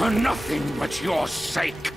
for nothing but your sake.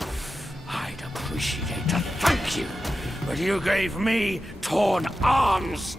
I'd appreciate a thank you, but you gave me torn arms.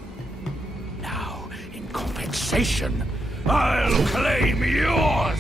Now, in compensation, I'll claim yours.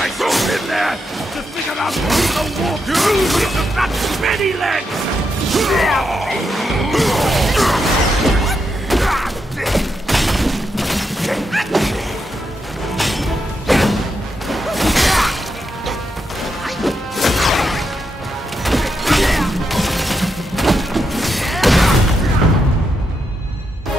Put myself in there to figure out who the wolf is of that many legs!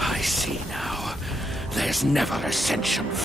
I see now. There's never ascension